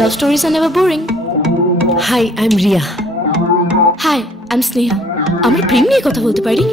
Love stories are never boring. Hi I am Riya Hi, I'm Sneha. আমরা প্রেম নিয়ে কথা বলতে পারি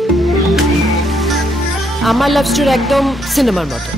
আমার লাভ স্টোরি একদম সিনেমার মতো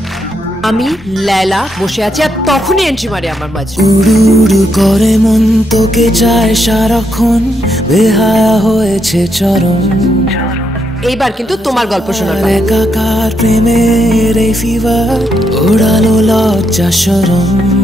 আমি লেলা বসে আছি আর তখনই এন্ট্রি মারে আমার মাঝে উড়ু উড়ু করে মন তোকে চায় সারাক্ষণ বেহায়া হয়েছে চরম এইবার কিন্তু তোমার গল্প পালা। একাকার প্রেমের এই ফিভার ওড়ালো লজ্জা সরম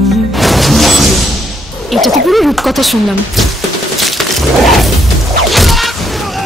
এটা তো পুরো রূপকথা শুনলাম।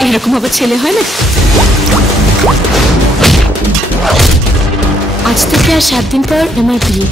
এরকম আবার ছেলে হয় না? আজ থেকে আর সাত দিন পর আমার বিয়ে।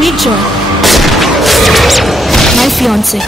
Meet Joy, my fiance.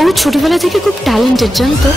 ও ছোটবেলা থেকে খুব ট্যালেন্টেড জানো তো?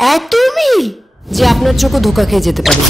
এত মিল যে আপনার চোখও ধোকা খেয়ে যেতে পারে।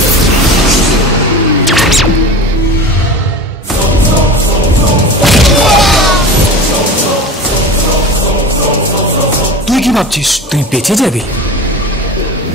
তুই কি ভাবছিস? তুই বেঁচে যাবি?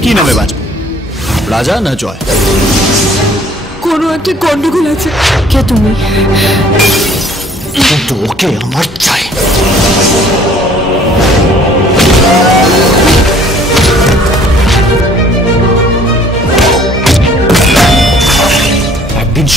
কি নামে বাঁচব? রাজা না জয়? কোনো একটা গন্ডগোল আছে। কে তুমি? কিন্তু ওকে আমার চাই।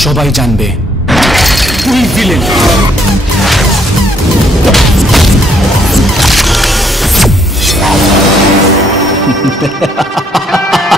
সবাই জানবে। তুই ভিলেন